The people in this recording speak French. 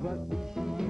votre